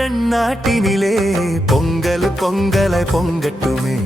தமிழநாட்டினிலே பொங்கல் பொங்கலை பொங்கட்டுமே.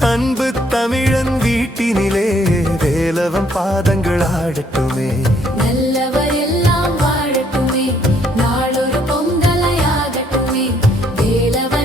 அன்பு தமிழன் வீட்டினிலே வேலவன் பாதங்கள் ஆடட்டுமே. நல்லவர் எல்லாம் வாழட்டுமே. நாளொரு பொங்கலை ஆகட்டுமே. வேலவன்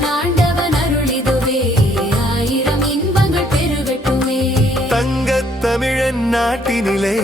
நாட்டினிலே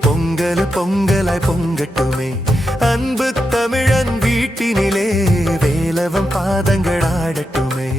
பொங்கல் பொங்கலாய் பொங்கட்டுமே. அன்பு தமிழன் வீட்டினிலே வேலவம் பாதங்கள் ஆடட்டுமே.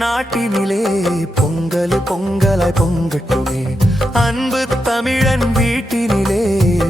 நாட்டினிலே பொங்கல் பொங்கலாய் பொங்கட்டுமே. அன்பு தமிழன் வீட்டினிலே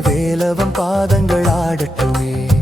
வேலவன் பாதங்கள் ஆடட்டுமே.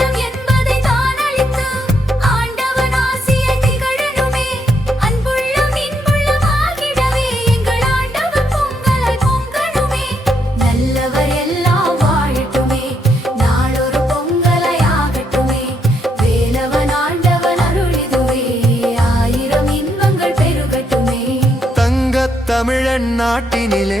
நாட்டினிலே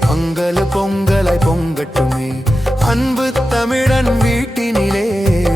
பங்கல் பொங்கலாய் பொங்கட்டுமே. அன்பு தமிழன் வீட்டினிலே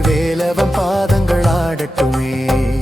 வேலவன் பாதங்கள் ஆடட்டுமே.